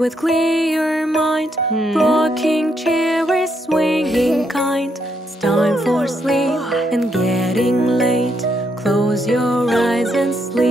with clear mind, hmm. rocking chair is swinging kind. It's time for sleep and getting late. Close your eyes and sleep.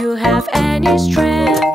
You have any strength.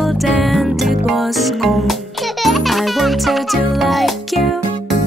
cold and it was cold. I wanted to like you.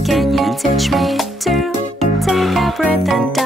Can you teach me to take a breath and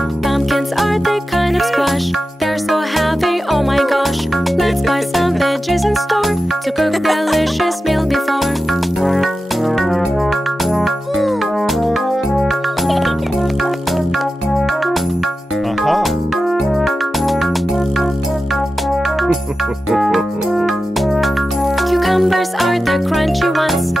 Cucumbers are the crunchy ones.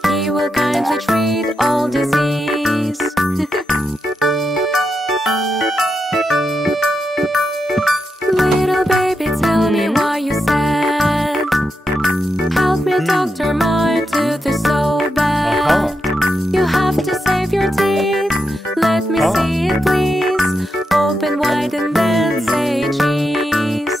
please. Open wide and then say cheese.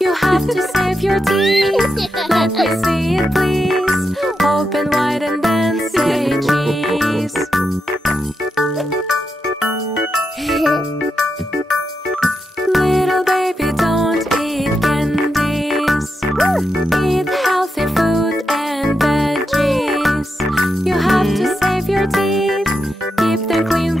You have to save your teeth. Let me see it, please. Open wide and then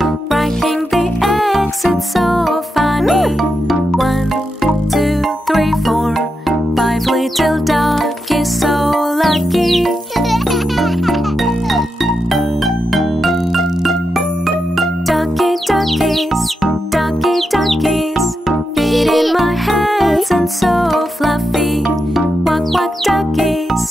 right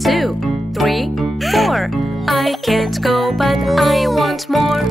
Two, three, four. I can't go, but I want more.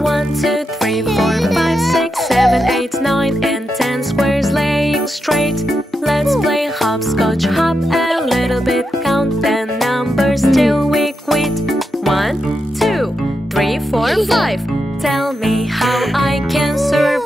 One, two, three, four, five, six, seven, eight, nine, and ten squares laying straight. Let's play hopscotch, hop a little bit, count the numbers till we quit. One, two, three, four, five. Tell me how I can survive.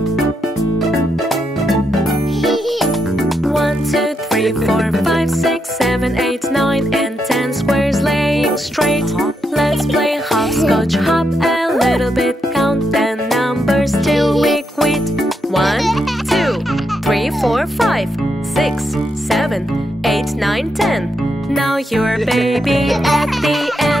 straight. Let's play hopscotch, hop a little bit, count the numbers till we quit. One, two, three, four, five, six, seven, eight, nine, ten. Now you're baby at the end.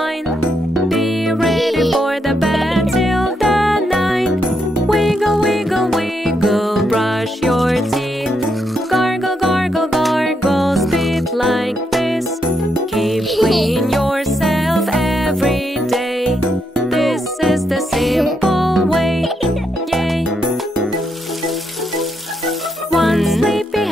Mine.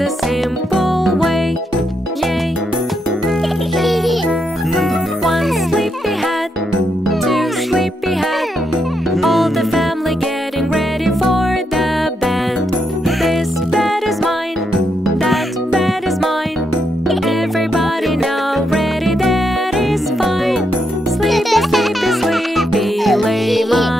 the same.